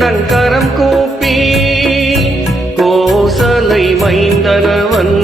கருணன் கரம் கூப்பி கோசலை மைந்தனவன்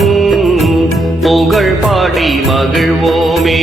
புகழ் பாடி மகிழ்வோமே.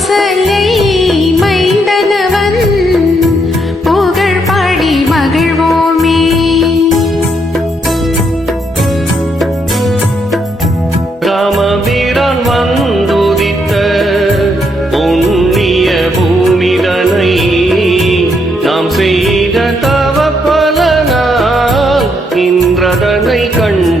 கடனை கண்டு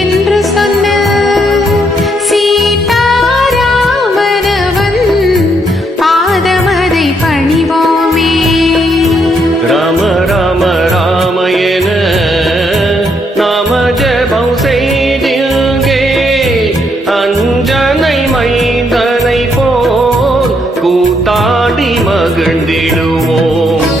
மகிழ்ந்திடுவோம்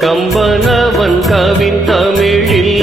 கம்பனவன் கவின் தமிழில்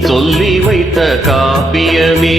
சொல்லி வைத்த காப்பியமே.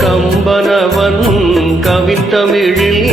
கம்பனவன் கவின் தமிழில்